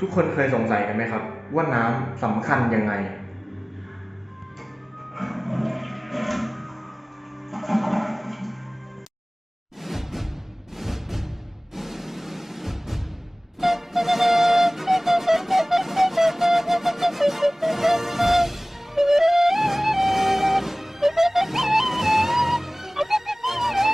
ทุกคนเคยสงสัยกันไหมครับ ว่าน้ำสำคัญยังไง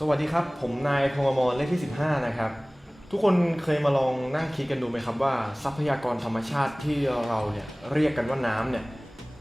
สวัสดีครับ ผมนายพงอมรเลขที่ 15 นะครับ ทุกคนเคยมาลองนั่งคิดกันดูไหมครับว่าทรัพยากรธรรมชาติที่เราเนี่ยเรียกกันว่าน้ำเนี่ย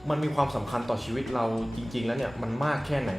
มันมีความสำคัญต่อชีวิตเราจริง ๆ แล้วเนี่ยมันมากแค่ไหน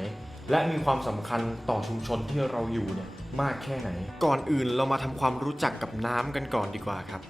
และมีความสำคัญต่อชุมชนที่เราอยู่เนี่ยมากแค่ไหน ก่อนอื่นเรามาทำความรู้จักกับน้ำกันก่อนดีกว่าครับ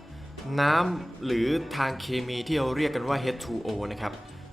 น้ำหรือทางเคมีที่เราเรียกกันว่า H2O นะครับ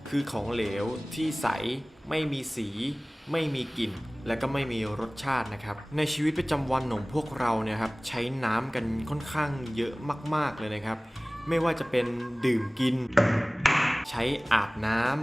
คือของเหลวที่ใสไม่มีสีไม่มีกลิ่น และก็ไม่มีรสชาตินะครับ ในชีวิตประจำวันของพวกเราเนี่ยครับใช้น้ำกันค่อนข้างเยอะมาก ๆเลยนะครับ ไม่ว่าจะเป็นดื่มกิน ใช้อาบน้ำ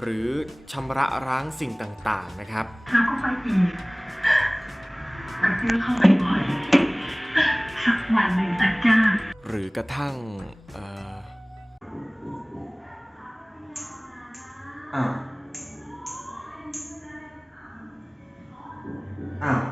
หรือชำระร้างสิ่งต่างๆนะครับเธอก็ไปอีกกระซื้อเข้าไปบ่อย สักวันหนึ่งอาจารย์หรือกระทั่งเอ่ออ้าวอ้าว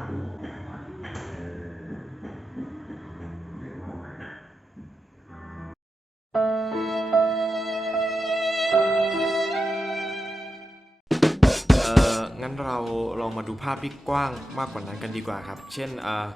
เอ่องั้นเราลองมาดูภาพที่กว้างมากกว่านั้นกันดีกว่าครับ เช่นอ่า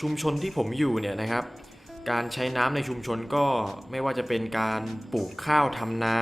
ชุมชนที่ผมอยู่เนี่ยนะครับ การใช้น้ำในชุมชนก็ไม่ว่าจะเป็นการปลูกข้าวทำนา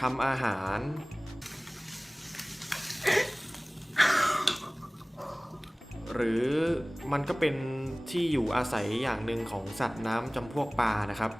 ทำอาหาร หรือมันก็เป็นที่อยู่อาศัยอย่างหนึ่งของสัตว์น้ำจำพวกปลานะครับ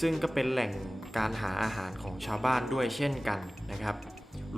ซึ่งก็เป็นแหล่งการหาอาหารของชาวบ้านด้วยเช่นกันนะครับ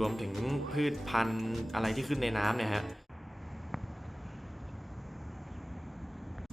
รวมถึงพืชพันธุ์อะไรที่ขึ้นในน้ำเนี่ยฮะ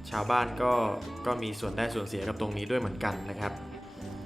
ชาวบ้านก็ก็มีส่วนได้ส่วนเสียกับตรงนี้ด้วยเหมือนกันนะครับ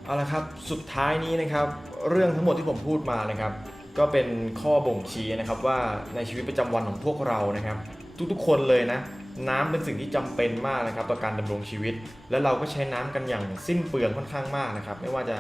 เอาละครับสุดท้ายนี้นะครับ เรื่องทั้งหมดที่ผมพูดมานะครับ ก็เป็นข้อบ่งชี้นะครับว่าในชีวิตประจำวันของพวกเรานะครับ ทุกๆคนเลยนะ น้ำเป็นสิ่งที่จำเป็นมากนะครับต่อการดำรงชีวิต และเราก็ใช้น้ำกันอย่างสิ้นเปลืองค่อนข้างมากนะครับ ไม่ว่าจะ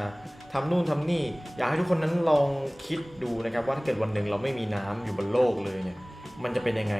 ทำนู่นทำนี่ อยากให้ทุกคนนั้นลองคิดดูนะครับว่าถ้าเกิดวันหนึ่งเราไม่มีน้ำอยู่บนโลกเลยเนี่ยมันจะเป็นยังไง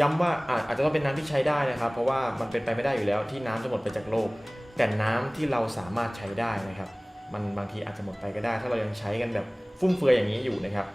ย้ำว่าอาจจะต้องเป็นน้ำที่ใช้ได้นะครับ เพราะว่ามันเป็นไปไม่ได้อยู่แล้วที่น้ำจะหมดไปจากโลก แต่น้ำที่เราสามารถใช้ได้นะครับ มันบางทีอาจจะหมดไปก็ได้ ถ้าเรายังใช้กันแบบฟุ่มเฟือยอย่างนี้อยู่นะครับ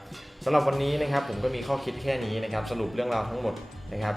สำหรับวันนี้นะครับผมก็มีข้อคิดแค่นี้นะครับ สรุปเรื่องราวทั้งหมดนะครับ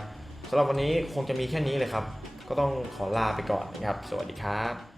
สำหรับวันนี้คงจะมีแค่นี้เลยครับ ก็ต้องขอลาไปก่อนนะครับ สวัสดีครับ